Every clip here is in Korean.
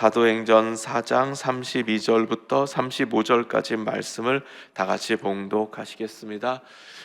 사도행전 4장 32절부터 35절까지 말씀을 다 같이 봉독하시겠습니다.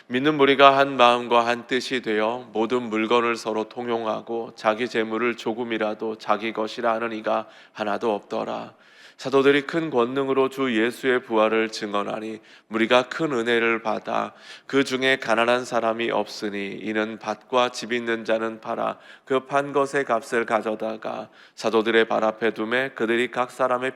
믿는 무리가 한 마음과 한 뜻이 되어 모든 물건을 서로 통용하고 자기 재물을 조금이라도 자기 것이라 하는 이가 하나도 없더라. 사도들이 큰 권능으로 주 예수의 부활을 증언하니 무리가 큰 은혜를 받아 그 중에 가난한 사람이 없으니 이는 밭과 집 있는 자는 팔아 그 판 것의 값을 가져다가 사도들의 발 앞에 두매 그들이 각 사람의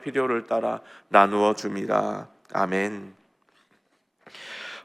필요를 따라 나누어 줌이라 아멘.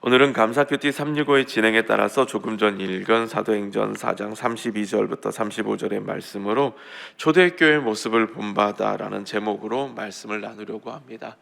오늘은 감사큐티 365의 진행에 따라서 조금 전 읽은 사도행전 4장 32절부터 35절의 말씀으로 초대교회의 모습을 본받아라는 제목으로 말씀을 나누려고 합니다.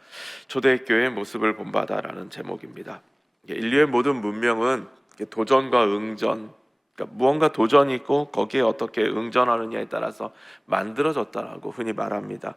초대교회의 모습을 본받아라는 제목입니다. 인류의 모든 문명은 도전과 응전, 그러니까 무언가 도전이 있고 거기에 어떻게 응전하느냐에 따라서 만들어졌다라고 흔히 말합니다.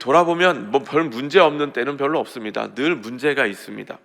돌아보면 뭐 별 문제 없는 때는 별로 없습니다. 늘 문제가 있습니다.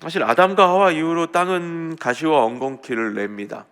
사실 아담과 하와 이후로 땅은 가시와 엉겅퀴를 냅니다.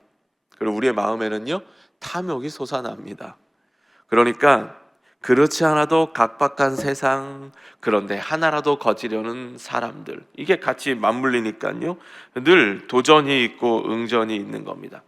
그리고 우리의 마음에는요 탐욕이 솟아납니다. 그러니까 그렇지 않아도 각박한 세상 그런데 하나라도 거지려는 사람들 이게 같이 맞물리니까요 늘 도전이 있고 응전이 있는 겁니다.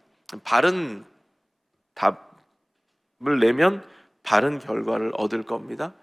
바른 답을 내면 바른 결과를 얻을 겁니다.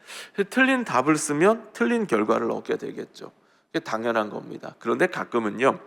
틀린 답을 쓰면 틀린 결과를 얻게 되겠죠. 당연한 겁니다. 그런데 가끔은요,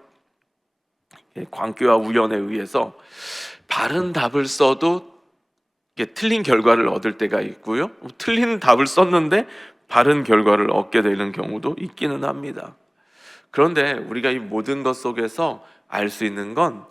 광기와 우연에 의해서 바른 답을 써도 틀린 결과를 얻을 때가 있고요. 틀린 답을 썼는데 바른 결과를 얻게 되는 경우도 있기는 합니다. 그런데 우리가 이 모든 것 속에서 알 수 있는 건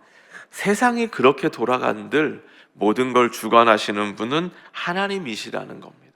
세상이 그렇게 돌아간들 모든 걸 주관하시는 분은 하나님이시라는 겁니다.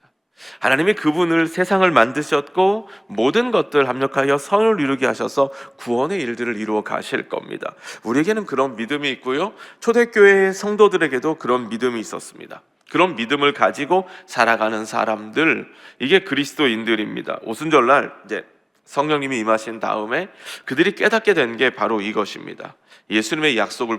하나님이 그분을 세상을 만드셨고 모든 것들 합력하여 선을 이루게 하셔서 구원의 일들을 이루어 가실 겁니다. 우리에게는 그런 믿음이 있고요. 초대교회 성도들에게도 그런 믿음이 있었습니다. 그런 믿음을 가지고 살아가는 사람들 이게 그리스도인들입니다. 오순절날 이제 성령님이 임하신 다음에 그들이 깨닫게 된 게 바로 이것입니다. 예수님의 약속을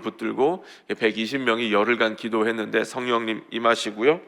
붙들고 120명이 열흘간 기도했는데 성령님 임하시고요.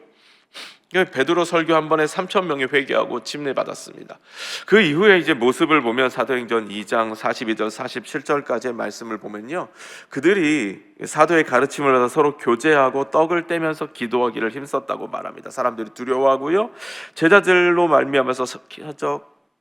베드로 설교 한 번에 3천 명이 회개하고 침례 받았습니다. 그 이후에 이제 모습을 보면 사도행전 2장 42절 47절까지의 말씀을 보면요. 그들이 사도의 가르침을 받아 서로 교제하고 떡을 떼면서 기도하기를 힘썼다고 말합니다. 사람들이 두려워하고요. 제자들로 말미암아서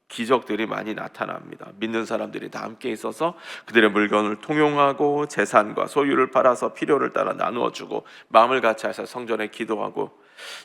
기적 기적들이 많이 나타납니다. 믿는 사람들이 다 함께 있어서 그들의 물건을 통용하고 재산과 소유를 팔아서 필요를 따라 나누어 주고 마음을 같이 해서 성전에 기도하고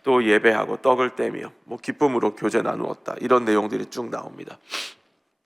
또 예배하고 떡을 떼며 뭐 기쁨으로 교제 나누었다. 이런 내용들이 쭉 나옵니다.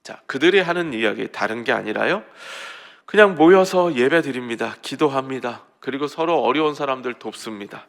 자, 그들이 하는 이야기 다른 게 아니라요. 그냥 모여서 예배 드립니다. 기도합니다. 그리고 서로 어려운 사람들 돕습니다.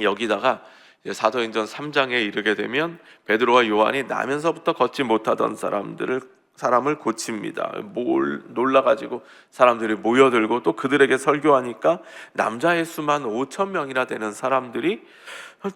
여기다가 사도행전 3장에 이르게 되면 베드로와 요한이 나면서부터 걷지 못하던 사람들을 사람을 고칩니다. 뭘 놀라 가지고 사람들이 모여들고 또 그들에게 설교하니까 남자의 수만 5천 명이나 되는 사람들이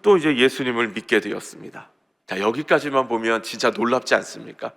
또 이제 예수님을 믿게 되었습니다. 자 여기까지만 보면 진짜 놀랍지 않습니까?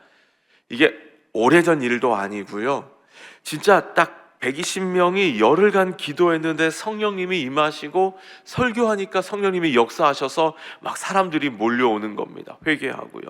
이게 오래전 일도 아니고요. 진짜 딱 120명이 열흘간 기도했는데 성령님이 임하시고 설교하니까 성령님이 역사하셔서 막 사람들이 몰려오는 겁니다. 회개하고요.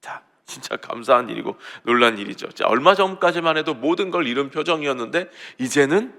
자, 진짜 감사한 일이고 놀란 일이죠. 자, 얼마 전까지만 해도 모든 걸 잃은 표정이었는데 이제는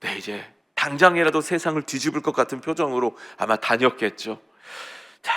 네, 이제 당장이라도 세상을 뒤집을 것 같은 표정으로 아마 다녔겠죠. 자,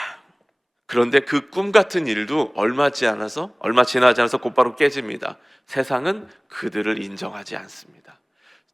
그런데 그 꿈 같은 일도 얼마 지 않아서 얼마 지나지 않아서 곧바로 깨집니다. 세상은 그들을 인정하지 않습니다.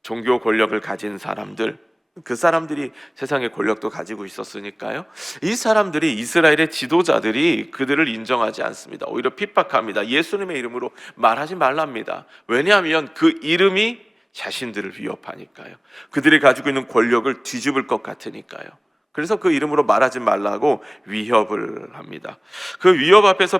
종교 권력을 가진 사람들, 그 사람들이 세상의 권력도 가지고 있었으니까요. 이 사람들이 이스라엘의 지도자들이 그들을 인정하지 않습니다. 오히려 핍박합니다. 예수님의 이름으로 말하지 말랍니다. 왜냐하면 그 이름이 자신들을 위협하니까요. 그들이 가지고 있는 권력을 뒤집을 것 같으니까요. 그래서 그 이름으로 말하지 말라고 위협을 합니다. 그 위협 앞에서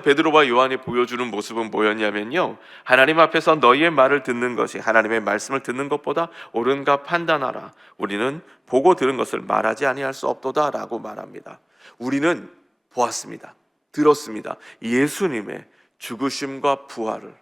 베드로와 요한이 보여주는 모습은 뭐였냐면요. 하나님 앞에서 너희의 말을 듣는 것이 하나님의 말씀을 듣는 것보다 옳은가 판단하라. 우리는 보고 들은 것을 말하지 아니할 수 없도다라고 말합니다. 우리는 보았습니다. 들었습니다. 예수님의 죽으심과 부활을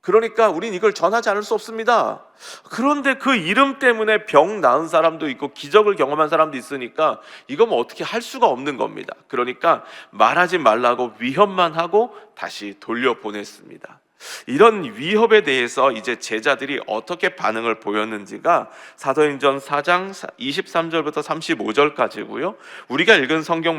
그러니까 우린 이걸 전하지 않을 수 없습니다. 그런데 그 이름 때문에 병 나은 사람도 있고 기적을 경험한 사람도 있으니까 이거 뭐 어떻게 할 수가 없는 겁니다. 그러니까 말하지 말라고 위협만 하고 다시 돌려보냈습니다. 이런 위협에 대해서 이제 제자들이 어떻게 반응을 보였는지가 사도행전 4장 23절부터 35절까지고요. 우리가 읽은 성경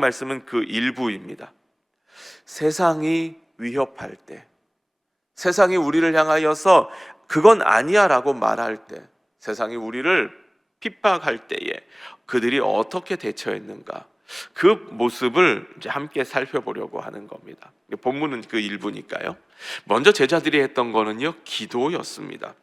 말씀은 그 일부입니다. 세상이 위협할 때 세상이 우리를 향하여서 그건 아니야 라고 말할 때, 세상이 우리를 핍박할 때에 그들이 어떻게 대처했는가 그 모습을 이제 함께 살펴보려고 하는 겁니다. 본문은 그 일부니까요. 먼저 제자들이 했던 거는요 기도였습니다.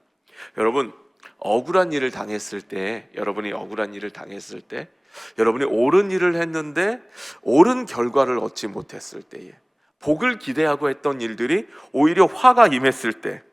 여러분 억울한 일을 당했을 때, 여러분이 억울한 일을 당했을 때, 여러분이 옳은 일을 했는데 옳은 결과를 얻지 못했을 때에 복을 기대하고 했던 일들이 오히려 화가 임했을 때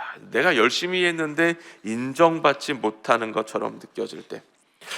야, 내가 열심히 했는데 인정받지 못하는 것처럼 느껴질 때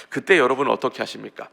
그때 여러분 어떻게 하십니까?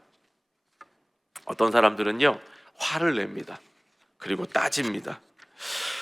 어떤 사람들은요 화를 냅니다. 그리고 따집니다.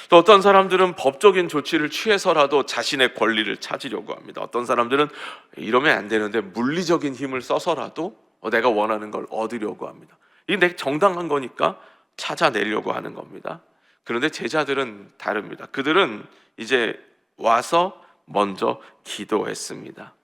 또 어떤 사람들은 법적인 조치를 취해서라도 자신의 권리를 찾으려고 합니다. 어떤 사람들은 이러면 안 되는데 물리적인 힘을 써서라도 내가 원하는 걸 얻으려고 합니다. 이게 내 정당한 거니까 찾아내려고 하는 겁니다. 그런데 제자들은 다릅니다. 그들은 이제 와서 먼저 기도했습니다.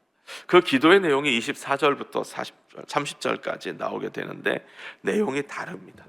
그 기도의 내용이 24절부터 40절, 30절까지 나오게 되는데 내용이 다릅니다.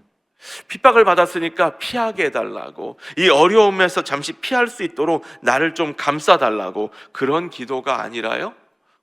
핍박을 받았으니까 피하게 해달라고 이 어려움에서 잠시 피할 수 있도록 나를 좀 감싸달라고 그런 기도가 아니라요.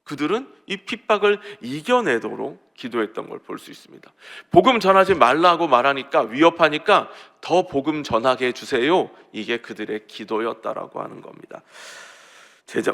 그들은 이 핍박을 이겨내도록 기도했던 걸 볼 수 있습니다. 복음 전하지 말라고 말하니까 위협하니까 더 복음 전하게 해주세요. 이게 그들의 기도였다라고 하는 겁니다.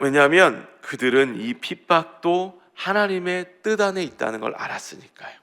왜냐하면 그들은 이 핍박도 하나님의 뜻 안에 있다는 걸 알았으니까요.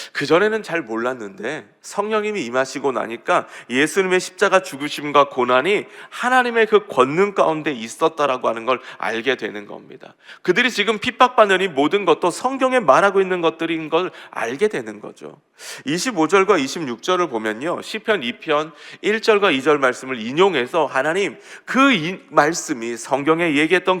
그 전에는 잘 몰랐는데 성령님이 임하시고 나니까 예수님의 십자가 죽으심과 고난이 하나님의 그 권능 가운데 있었다라고 하는 걸 알게 되는 겁니다. 그들이 지금 핍박받는 이 모든 것도 성경에 말하고 있는 것들인 걸 알게 되는 거죠. 25절과 26절을 보면요. 시편 2편 1절과 2절 말씀을 인용해서 하나님 그 이, 말씀이 성경에 얘기했던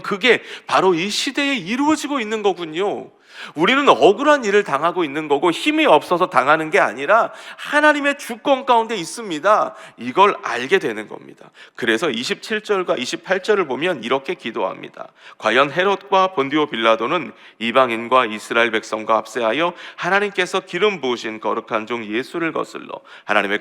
그게 바로 이 시대에 이루어지고 있는 거군요. 우리는 억울한 일을 당하고 있는 거고 힘이 없어서 당하는 게 아니라 하나님의 주권 가운데 있습니다. 이걸 알게 되는 겁니다. 그래서 27절과 28절을 보면 이렇게 기도합니다. 과연 헤롯과 본디오 빌라도는 이방인과 이스라엘 백성과 합세하여 하나님께서 기름 부으신 거룩한 종 예수를 거슬러 하나님의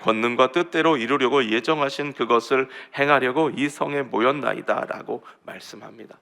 권능과 뜻대로 이루려고 예정하신 그것을 행하려고 이 성에 모였나이다라고 말씀합니다.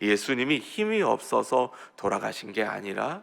예수님이 힘이 없어서 돌아가신 게 아니라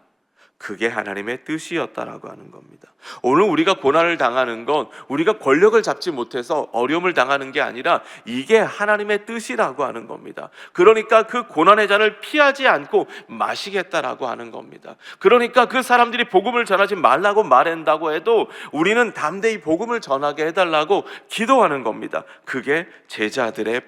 그게 하나님의 뜻이었다라고 하는 겁니다. 오늘 우리가 고난을 당하는 건 우리가 권력을 잡지 못해서 어려움을 당하는 게 아니라 이게 하나님의 뜻이라고 하는 겁니다. 그러니까 그 고난의 잔을 피하지 않고 마시겠다라고 하는 겁니다. 그러니까 그 사람들이 복음을 전하지 말라고 말한다고 해도 우리는 담대히 복음을 전하게 해달라고 기도하는 겁니다. 그게 제자들의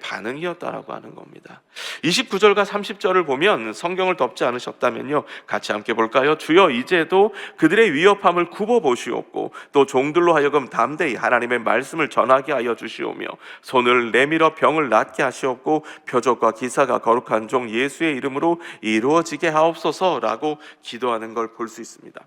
반응이었다라고 하는 겁니다. 29절과 30절을 보면 성경을 덮지 않으셨다면요. 같이 함께 볼까요? 주여 이제도 그들의 위협함을 굽어 보시옵고 또 종들로 하여금 담대히 하나님의 말씀을 전하게 하여 주시오며 손을 내밀어 병을 낫게 하시옵고 표적과 기사가 거룩한 종 예수의 이름으로 이루어지게 하옵소서라고 기도하는 걸 볼 수 있습니다.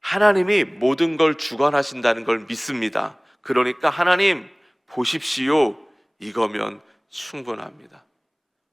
하나님이 모든 걸 주관하신다는 걸 믿습니다. 그러니까 하나님 보십시오. 이거면 충분합니다.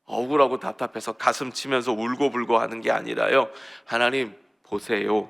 억울하고 답답해서 가슴 치면서 울고불고 하는 게 아니라요. 하나님 보세요.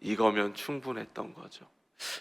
이거면 충분했던 거죠.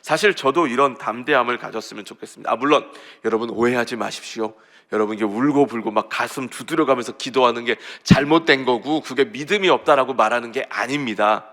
사실 저도 이런 담대함을 가졌으면 좋겠습니다. 아 물론 여러분 오해하지 마십시오. 여러분 이게 울고 불고 막 가슴 두드려가면서 기도하는 게 잘못된 거고 그게 믿음이 없다라고 말하는 게 아닙니다.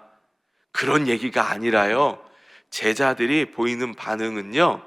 그런 얘기가 아니라요. 제자들이 보이는 반응은요.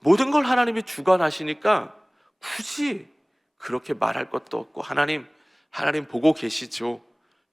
모든 걸 하나님이 주관하시니까 굳이 그렇게 말할 것도 없고 하나님 하나님 보고 계시죠.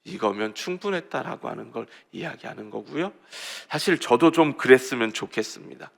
이거면 충분했다라고 하는 걸 이야기하는 거고요. 사실 저도 좀 그랬으면 좋겠습니다.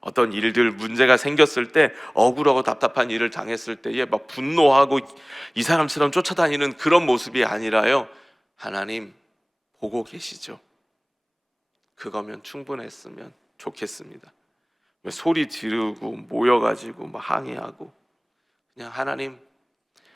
어떤 일들 문제가 생겼을 때 억울하고 답답한 일을 당했을 때에 막 분노하고 이 사람처럼 쫓아다니는 그런 모습이 아니라요. 하나님 보고 계시죠. 그거면 충분했으면 좋겠습니다. 소리 지르고 모여가지고 막 항의하고 그냥 하나님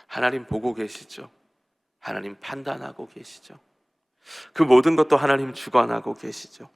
하나님 보고 계시죠. 하나님 판단하고 계시죠. 그 모든 것도 하나님 주관하고 계시죠.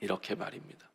이렇게 말입니다.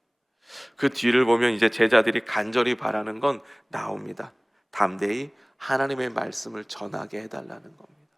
그 뒤를 보면 이제 제자들이 간절히 바라는 건 나옵니다. 담대히 하나님의 말씀을 전하게 해달라는 겁니다.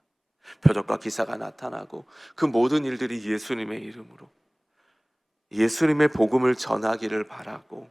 표적과 기사가 나타나고 그 모든 일들이 예수님의 이름으로 예수님의 복음을 전하기를 바라고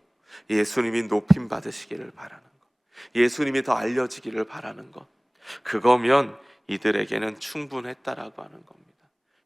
예수님이 높임 받으시기를 바라는 것. 예수님이 더 알려지기를 바라는 것. 그거면 이들에게는 충분했다라고 하는 겁니다.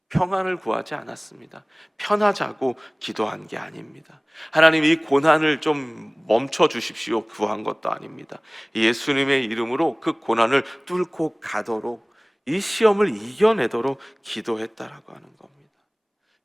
평안을 구하지 않았습니다. 편하자고 기도한 게 아닙니다. 하나님 이 고난을 좀 멈춰 주십시오 구한 것도 아닙니다. 예수님의 이름으로 그 고난을 뚫고 가도록 이 시험을 이겨내도록 기도했다라고 하는 겁니다.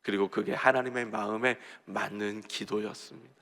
그리고 그게 하나님의 마음에 맞는 기도였습니다.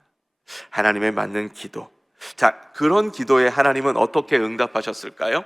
하나님의 맞는 기도. 자, 그런 기도에 하나님은 어떻게 응답하셨을까요?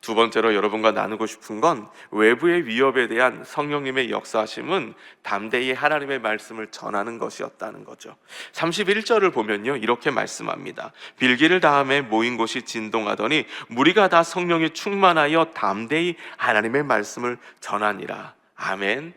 두 번째로 여러분과 나누고 싶은 건 외부의 위협에 대한 성령님의 역사하심은 담대히 하나님의 말씀을 전하는 것이었다는 거죠. 31절을 보면요. 이렇게 말씀합니다. 빌기를 다음에 모인 곳이 진동하더니 무리가 다 성령이 충만하여 담대히 하나님의 말씀을 전하니라. 아멘.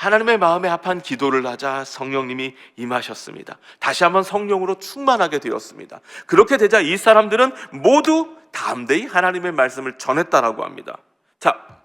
하나님의 마음에 합한 기도를 하자 성령님이 임하셨습니다. 다시 한번 성령으로 충만하게 되었습니다. 그렇게 되자 이 사람들은 모두 담대히 하나님의 말씀을 전했다라고 합니다. 자,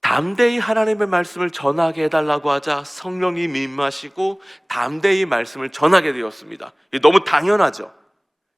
담대히 하나님의 말씀을 전하게 해달라고 하자 성령이 임하시고 담대히 말씀을 전하게 되었습니다. 너무 당연하죠.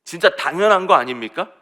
진짜 당연한 거 아닙니까?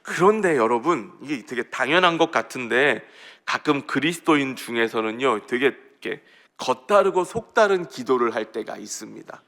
그런데 여러분, 이게 되게 당연한 것 같은데 가끔 그리스도인 중에서는요, 되게 이렇게 겉다르고 속다른 기도를 할 때가 있습니다.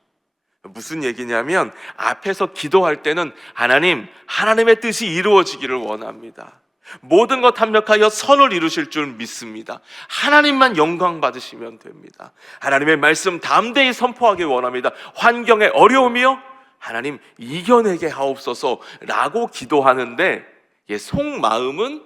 무슨 얘기냐면 앞에서 기도할 때는 하나님, 하나님의 뜻이 이루어지기를 원합니다. 모든 것 합력하여 선을 이루실 줄 믿습니다. 하나님만 영광 받으시면 됩니다. 하나님의 말씀 담대히 선포하기 원합니다. 환경의 어려움이요? 하나님 이겨내게 하옵소서라고 기도하는데 예, 속마음은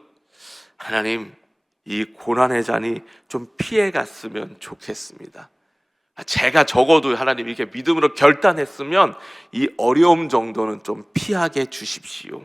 하나님 이 고난의 잔이 좀 피해 갔으면 좋겠습니다. 제가 적어도 하나님 이렇게 믿음으로 결단했으면 이 어려움 정도는 좀 피하게 주십시오.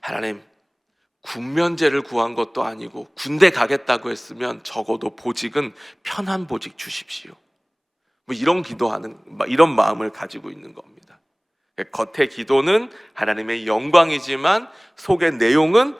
하나님 군면제를 구한 것도 아니고 군대 가겠다고 했으면 적어도 보직은 편한 보직 주십시오. 뭐 이런 기도하는 이런 마음을 가지고 있는 겁니다. 겉의 기도는 하나님의 영광이지만 속의 내용은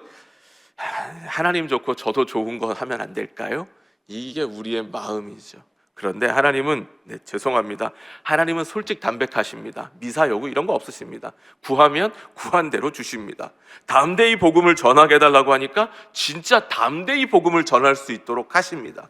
하나님 좋고 저도 좋은 거 하면 안 될까요? 이게 우리의 마음이죠. 그런데 하나님은 네, 죄송합니다. 하나님은 솔직 담백하십니다. 미사 여구 이런 거 없으십니다. 구하면 구한 대로 주십니다. 담대히 복음을 전하게 해달라고 하니까 진짜 담대히 복음을 전할 수 있도록 하십니다.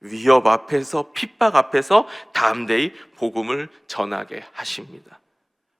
위협 앞에서 핍박 앞에서 담대히 복음을 전하게 하십니다.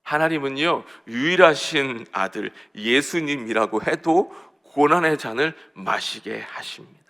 하나님은요 유일하신 아들 예수님이라고 해도 고난의 잔을 마시게 하십니다.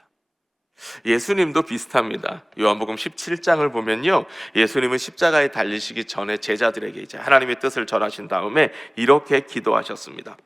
예수님도 비슷합니다. 요한복음 17장을 보면요. 예수님은 십자가에 달리시기 전에 제자들에게 이제 하나님의 뜻을 전하신 다음에 이렇게 기도하셨습니다.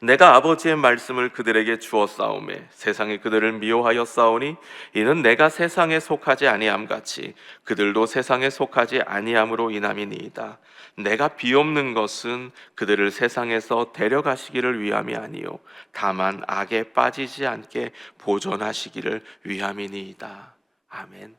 내가 아버지의 말씀을 그들에게 주었사오매 세상이 그들을 미워하여 싸우니 이는 내가 세상에 속하지 아니함 같이 그들도 세상에 속하지 아니함으로 인함이니이다. 내가 비옵는 것은 그들을 세상에서 데려가시기를 위함이 아니요 다만 악에 빠지지 않게 보존하시기를 위함이니이다. 아멘.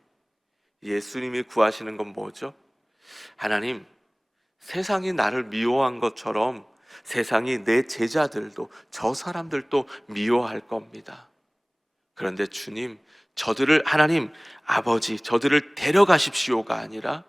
예수님이 구하시는 건 뭐죠? 하나님, 세상이 나를 미워한 것처럼 세상이 내 제자들도 저 사람들도 미워할 겁니다. 그런데 주님, 저들을 하나님 아버지 저들을 데려가십시오가 아니라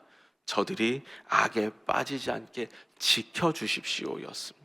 저들이 악에 빠지지 않게 지켜 주십시오였습니다.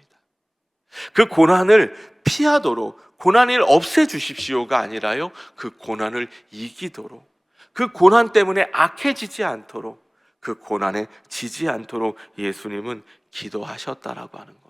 그 고난을 피하도록 고난을 없애 주십시오가 아니라요. 그 고난을 이기도록 그 고난 때문에 악해지지 않도록 그 고난에 지지 않도록 예수님은 기도하셨다라고 하는 겁니다.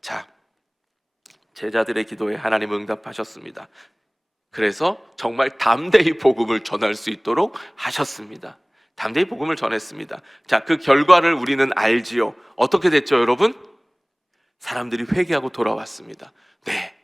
자, 제자들의 기도에 하나님 응답하셨습니다. 그래서 정말 담대히 복음을 전할 수 있도록 하셨습니다. 담대히 복음을 전했습니다. 자, 그 결과를 우리는 알지요. 어떻게 됐죠, 여러분? 사람들이 회개하고 돌아왔습니다. 네.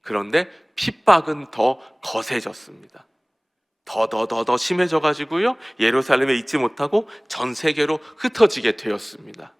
그런데 핍박은 더 거세졌습니다. 더 더 더더더 심해져 가지고요. 예루살렘에 있지 못하고 전 세계로 흩어지게 되었습니다.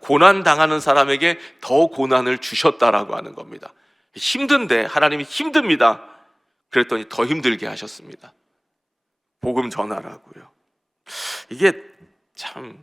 고난 당하는 사람에게 더 고난을 주셨다라고 하는 겁니다. 힘든데 하나님이 힘듭니다. 그랬더니 더 힘들게 하셨습니다. 복음 전하라고요. 이게 참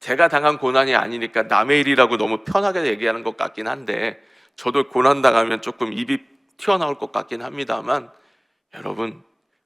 제가 당한 고난이 아니니까 남의 일이라고 너무 편하게 얘기하는 것 같긴 한데 저도 고난 당하면 조금 입이 튀어나올 것 같긴 합니다만 여러분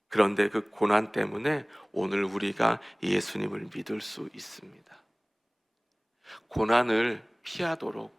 그런데 그 고난 때문에 오늘 우리가 예수님을 믿을 수 있습니다. 고난을 피하도록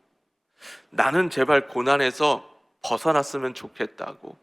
나는 제발 고난에서 벗어났으면 좋겠다고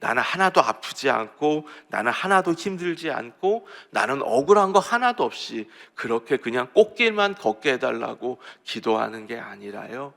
나는 하나도 아프지 않고 나는 하나도 힘들지 않고 나는 억울한 거 하나도 없이 그렇게 그냥 꽃길만 걷게 해달라고 기도하는 게 아니라요.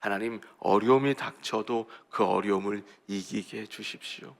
하나님 어려움이 닥쳐도 그 어려움을 이기게 해 주십시오.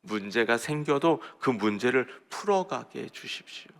문제가 생겨도 그 문제를 풀어가게 해 주십시오.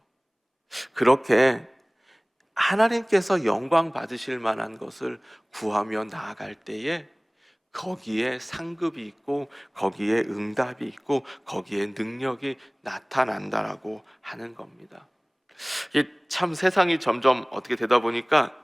그렇게 하나님께서 영광 받으실 만한 것을 구하며 나아갈 때에 거기에 상급이 있고 거기에 응답이 있고 거기에 능력이 나타난다라고 하는 겁니다. 참 세상이 점점 어떻게 되다 보니까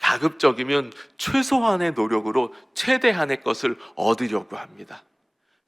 가급적이면 최소한의 노력으로 최대한의 것을 얻으려고 합니다.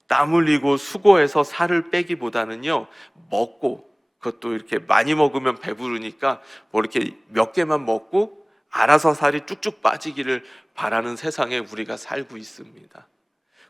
땀 흘리고 수고해서 살을 빼기보다는요 먹고 그것도 이렇게 많이 먹으면 배부르니까 뭐 이렇게 몇 개만 먹고 알아서 살이 쭉쭉 빠지기를 바라는 세상에 우리가 살고 있습니다.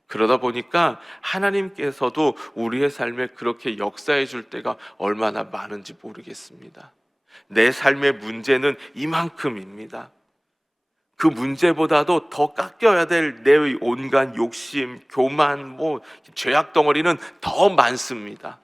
그러다 보니까 하나님께서도 우리의 삶에 그렇게 역사해 줄 때가 얼마나 많은지 모르겠습니다. 내 삶의 문제는 이만큼입니다. 그 문제보다도 더 깎여야 될 내 온갖 욕심, 교만, 뭐 죄악 덩어리는 더 많습니다.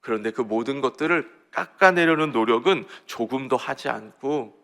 그런데 그 모든 것들을 깎아내려는 노력은 조금도 하지 않고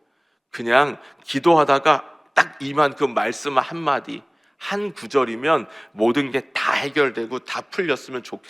그냥 기도하다가 딱 이만큼 말씀 한마디, 한 구절이면 모든 게 다 해결되고 다 풀렸으면 좋,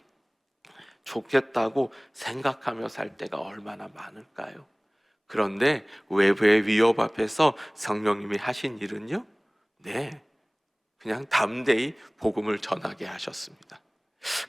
좋겠다고 생각하며 살 때가 얼마나 많을까요? 그런데 외부의 위협 앞에서 성령님이 하신 일은요? 네. 그냥 담대히 복음을 전하게 하셨습니다.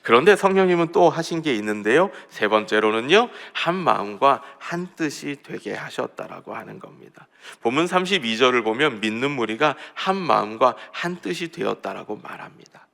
그런데 성령님은 또 하신 게 있는데요. 세 번째로는요. 한 마음과 한 뜻이 되게 하셨다라고 하는 겁니다. 본문 32절을 보면 믿는 무리가 한 마음과 한 뜻이 되었다라고 말합니다.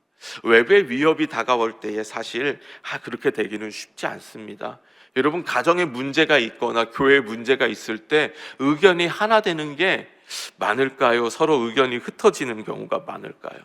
외부의 위협이 다가올 때에 사실 아, 그렇게 되기는 쉽지 않습니다. 여러분 가정에 문제가 있거나 교회에 문제가 있을 때 의견이 하나 되는 게 많을까요? 서로 의견이 흩어지는 경우가 많을까요?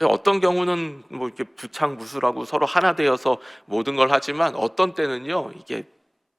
어떤 경우는 뭐 이렇게 부창무술하고 서로 하나 되어서 모든 걸 하지만 어떤 때는요 이게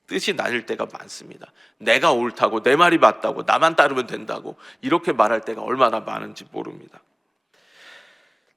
뜻이 나뉠 때가 많습니다. 내가 옳다고 내 말이 맞다고 나만 따르면 된다고 이렇게 말할 때가 얼마나 많은지 모릅니다.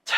자,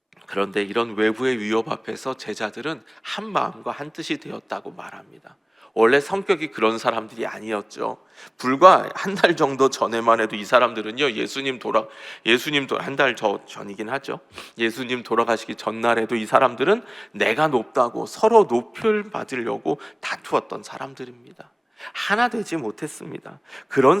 그런데 이런 외부의 위협 앞에서 제자들은 한 마음과 한 뜻이 되었다고 말합니다. 원래 성격이 그런 사람들이 아니었죠. 불과 한 달 정도 전에만 해도 이 사람들은요 예수님 돌아 예수님 한 달 전이긴 하죠. 예수님 돌아가시기 전날에도 이 사람들은 내가 높다고 서로 높을 받으려고 다투었던 사람들입니다. 하나 되지 못했습니다. 그런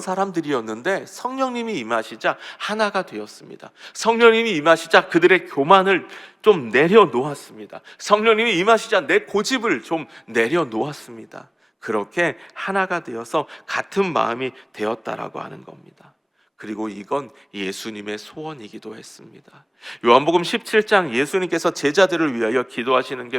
사람들이었는데 성령님이 임하시자 하나가 되었습니다. 성령님이 임하시자 그들의 교만을 좀 내려놓았습니다. 성령님이 임하시자 내 고집을 좀 내려놓았습니다. 그렇게 하나가 되어서 같은 마음이 되었다라고 하는 겁니다. 그리고 이건 예수님의 소원이기도 했습니다. 요한복음 17장 예수님께서 제자들을 위하여 기도하시는 게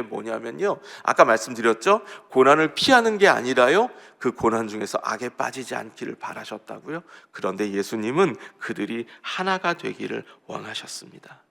뭐냐면요. 아까 말씀드렸죠. 고난을 피하는 게 아니라요. 그 고난 중에서 악에 빠지지 않기를 바라셨다고요. 그런데 예수님은 그들이 하나가 되기를 원하셨습니다.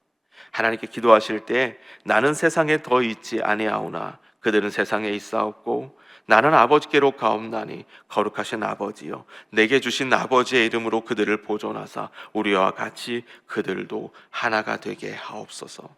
하나님께 기도하실 때 나는 세상에 더 있지 아니하오나 그들은 세상에 있사옵고 나는 아버지께로 가옵나니 거룩하신 아버지여 내게 주신 아버지의 이름으로 그들을 보존하사 우리와 같이 그들도 하나가 되게 하옵소서.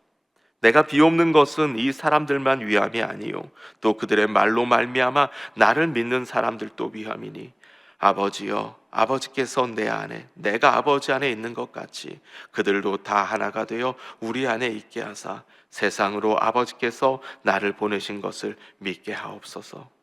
내가 비옵는 것은 이 사람들만 위함이 아니요 또 그들의 말로 말미암아 나를 믿는 사람들도 위함이니 아버지여 아버지께서 내 안에 내가 아버지 안에 있는 것 같이 그들도 다 하나가 되어 우리 안에 있게 하사 세상으로 아버지께서 나를 보내신 것을 믿게 하옵소서.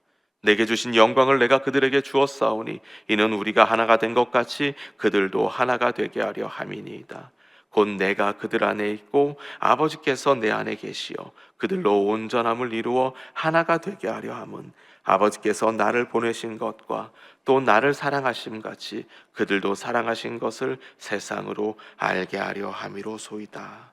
내게 주신 영광을 내가 그들에게 주었사오니 이는 우리가 하나가 된 것 같이 그들도 하나가 되게 하려 함이니이다. 곧 내가 그들 안에 있고 아버지께서 내 안에 계시어 그들로 온전함을 이루어 하나가 되게 하려 함은 아버지께서 나를 보내신 것과 또 나를 사랑하심 같이 그들도 사랑하신 것을 세상으로 알게 하려 함이로소이다.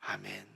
아멘.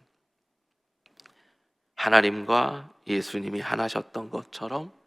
하나님과 예수님이 하나셨던 것처럼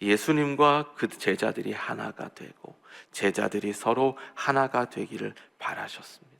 예수님과 그 제자들이 하나가 되고 제자들이 서로 하나가 되기를 바라셨습니다.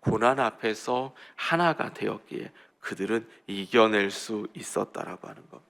고난 앞에서 하나가 되었기에 그들은 이겨낼 수 있었다라고 하는 겁니다.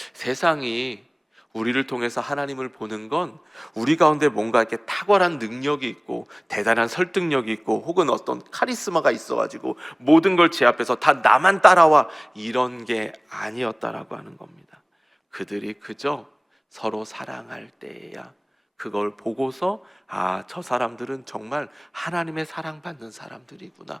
세상이 우리를 통해서 하나님을 보는 건 우리 가운데 뭔가 이렇게 탁월한 능력이 있고 대단한 설득력이 있고 혹은 어떤 카리스마가 있어가지고 모든 걸제 앞에서 다 나만 따라와 이런 게 아니었다라고 하는 겁니다. 그들이 그저 서로 사랑할 때에야 그걸 보고서 아, 저 사람들은 정말 하나님의 사랑받는 사람들이구나.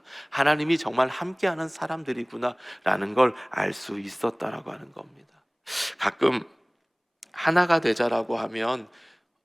하나님이 정말 함께하는 사람들이구나. 라는 걸 알 수 있었다라고 하는 겁니다. 가끔 하나가 되자라고 하면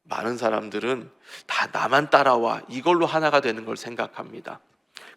많은 사람들은 다 나만 따라와 이걸로 하나가 되는 걸 생각합니다.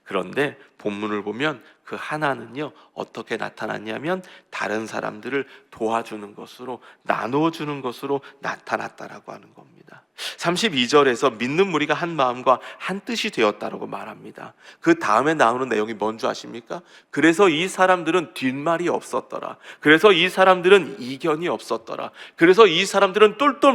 그런데 본문을 보면 그 하나는요 어떻게 나타났냐면 다른 사람들을 도와주는 것으로 나누어 주는 것으로 나타났다라고 하는 겁니다. 32절에서 믿는 무리가 한 마음과 한 뜻이 되었다라고 말합니다. 그 다음에 나오는 내용이 뭔 줄 아십니까? 그래서 이 사람들은 뒷말이 없었더라. 그래서 이 사람들은 이견이 없었더라. 그래서 이 사람들은 똘똘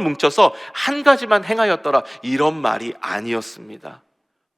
뭉쳐서 한 가지만 행하였더라. 이런 말이 아니었습니다.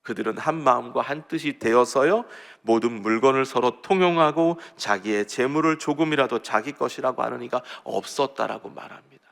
그들은 한 마음과 한 뜻이 되어서요 모든 물건을 서로 통용하고 자기의 재물을 조금이라도 자기 것이라고 하는 이가 없었다라고 말합니다.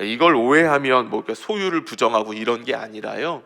이걸 오해하면 뭐 소유를 부정하고 이런 게 아니라요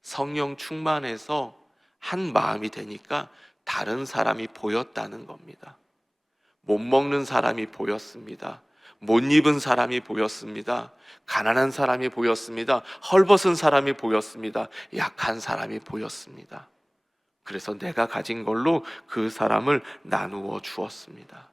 성령 충만해서 한 마음이 되니까 다른 사람이 보였다는 겁니다. 못 먹는 사람이 보였습니다. 못 입은 사람이 보였습니다. 가난한 사람이 보였습니다. 헐벗은 사람이 보였습니다. 약한 사람이 보였습니다. 그래서 내가 가진 걸로 그 사람을 나누어 주었습니다.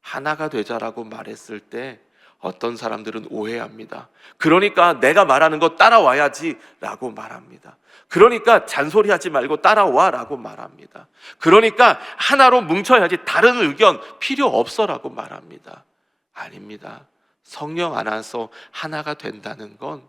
하나가 되자라고 말했을 때 어떤 사람들은 오해합니다. 그러니까 내가 말하는 거 따라와야지 라고 말합니다. 그러니까 잔소리하지 말고 따라와 라고 말합니다. 그러니까 하나로 뭉쳐야지 다른 의견 필요 없어 라고 말합니다. 아닙니다. 성령 안에서 하나가 된다는 건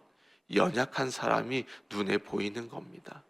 연약한 사람이 눈에 보이는 겁니다.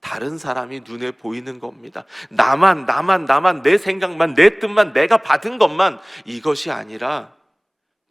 다른 사람이 눈에 보이는 겁니다. 나만, 나만, 나만, 내 생각만, 내 뜻만, 내가 받은 것만 이것이 아니라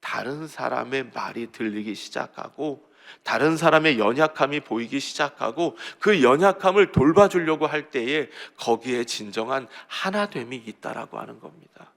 다른 사람의 말이 들리기 시작하고 다른 사람의 연약함이 보이기 시작하고 그 연약함을 돌봐주려고 할 때에 거기에 진정한 하나됨이 있다라고 하는 겁니다.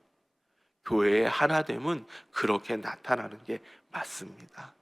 교회의 하나됨은 그렇게 나타나는 게 맞습니다.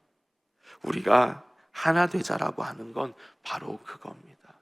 우리가 하나 되자라고 하는 건 바로 그겁니다.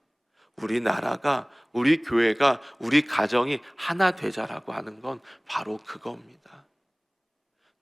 우리 나라가, 우리 교회가, 우리 가정이 하나 되자라고 하는 건 바로 그겁니다.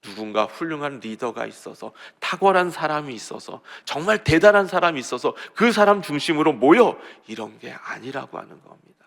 누군가 훌륭한 리더가 있어서 탁월한 사람이 있어서 정말 대단한 사람이 있어서 그 사람 중심으로 모여 이런 게 아니라고 하는 겁니다.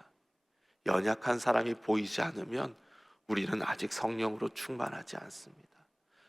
연약한 사람이 보이지 않으면 우리는 아직 성령으로 충만하지 않습니다.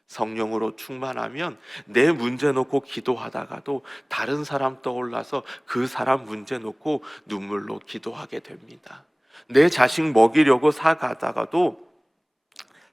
성령으로 충만하면 내 문제 놓고 기도하다가도 다른 사람 떠올라서 그 사람 문제 놓고 눈물로 기도하게 됩니다. 내 자식 먹이려고 사가다가도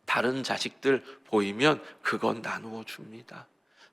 다른 자식들 보이면 그건 나누어 줍니다.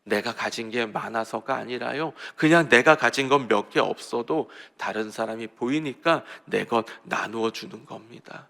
내가 가진 게 많아서가 아니라요. 그냥 내가 가진 건 몇 개 없어도 다른 사람이 보이니까 내 것 나누어 주는 겁니다.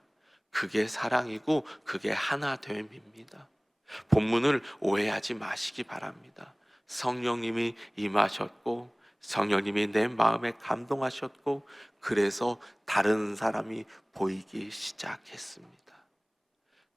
그게 사랑이고 그게 하나됨입니다. 본문을 오해하지 마시기 바랍니다. 성령님이 임하셨고 성령님이 내 마음에 감동하셨고 그래서 다른 사람이 보이기 시작했습니다.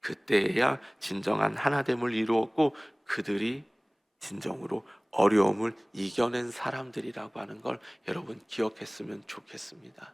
그때야 진정한 하나됨을 이루었고 그들이 진정으로 어려움을 이겨낸 사람들이라고 하는 걸 여러분 기억했으면 좋겠습니다.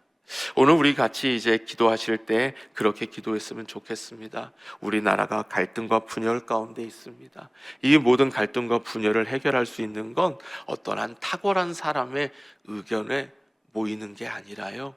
오늘 우리 같이 이제 기도하실 때 그렇게 기도했으면 좋겠습니다. 우리나라가 갈등과 분열 가운데 있습니다. 이 모든 갈등과 분열을 해결할 수 있는 건 어떠한 탁월한 사람의 의견에 모이는 게 아니라요.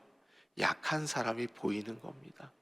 약한 사람이 보이는 겁니다.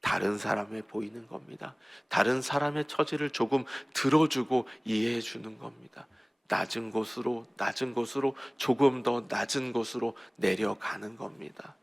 다른 사람에 보이는 겁니다. 다른 사람의 처지를 조금 들어주고 이해해 주는 겁니다. 낮은 곳으로, 낮은 곳으로, 조금 더 낮은 곳으로 내려가는 겁니다.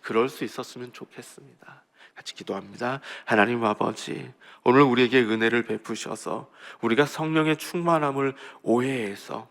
그럴 수 있었으면 좋겠습니다. 같이 기도합니다. 하나님 아버지, 오늘 우리에게 은혜를 베푸셔서 우리가 성령의 충만함을 오해해서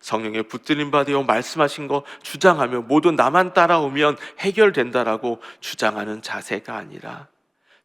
성령의 붙들림 받으어 말씀하신 거 주장하며 모두 나만 따라오면 해결된다라고 주장하는 자세가 아니라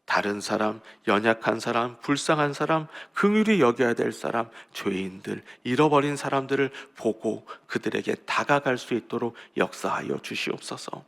다른 사람, 연약한 사람, 불쌍한 사람, 긍휼히 여겨야 될 사람, 죄인들, 잃어버린 사람들을 보고 그들에게 다가갈 수 있도록 역사하여 주시옵소서.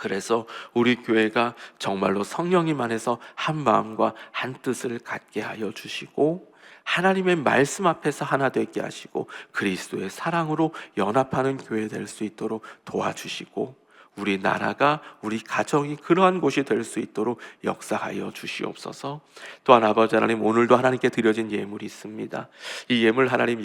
그래서 우리 교회가 정말로 성령님 안에서 한 마음과 한 뜻을 갖게 하여 주시고 하나님의 말씀 앞에서 하나 되게 하시고 그리스도의 사랑으로 연합하는 교회 될 수 있도록 도와주시고 우리 나라가 우리 가정이 그러한 곳이 될 수 있도록 역사하여 주시옵소서. 또한 아버지 하나님 오늘도 하나님께 드려진 예물이 있습니다. 이 예물 하나님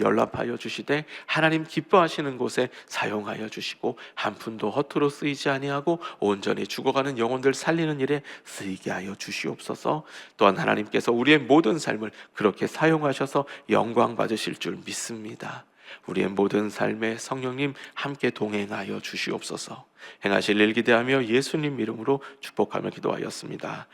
연락하여 주시되 하나님 기뻐하시는 곳에 사용하여 주시고 한 푼도 허투루 쓰이지 아니하고 온전히 죽어가는 영혼들 살리는 일에 쓰이게 하여 주시옵소서. 또한 하나님께서 우리의 모든 삶을 그렇게 사용하셔서 영광 받으실 줄 믿습니다. 우리의 모든 삶에 성령님 함께 동행하여 주시옵소서. 행하실 일 기대하며 예수님 이름으로 축복하며 기도하였습니다.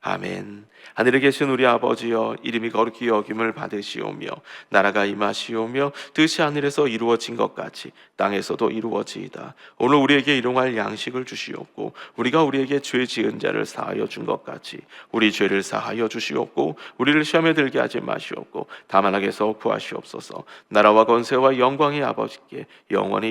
아멘. 하늘에 계신 우리 아버지여 이름이 거룩히 여김을 받으시오며 나라가 임하시오며 뜻이 하늘에서 이루어진 것 같이 땅에서도 이루어지이다. 오늘 우리에게 일용할 양식을 주시옵고 우리가 우리에게 죄 지은 자를 사하여 준 것 같이 우리 죄를 사하여 주시옵고 우리를 시험에 들게 하지 마시옵고 다만 악에서 구하시옵소서. 나라와 권세와 영광이 아버지께 영원히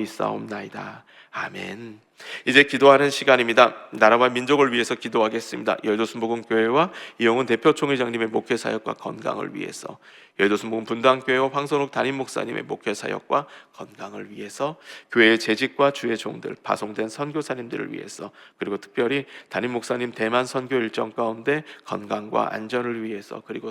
있사옵나이다. 아멘. 이제 기도하는 시간입니다. 나라와 민족을 위해서 기도하겠습니다. 열도순복음 교회와 이영훈 대표 총회장님의 목회 사역과 건강을 위해서, 열도순복음 분당교회와 황선욱 담임 목사님의 목회 사역과 건강을 위해서, 교회의 재직과 주의 종들, 파송된 선교사님들을 위해서, 그리고 특별히 담임 목사님 대만 선교 일정 가운데 건강과 안전을 위해서, 그리고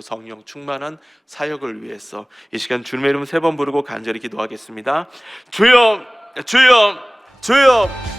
성령 충만한 사역을 위해서 이 시간 주님의 이름 세 번 부르고 간절히 기도하겠습니다. 주여, 주여, 주여.